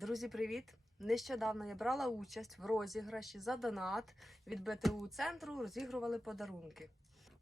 Друзі, привіт! Нещодавно я брала участь в розіграші за донат від БТУ центру. Розігрували подарунки.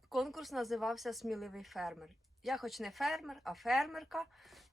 Конкурс називався Сміливий фермер. Я, хоч не фермер, а фермерка,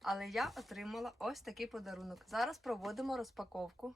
але я отримала ось такий подарунок. Зараз проводимо розпаковку.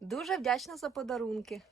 Дуже вдячна за подарунки.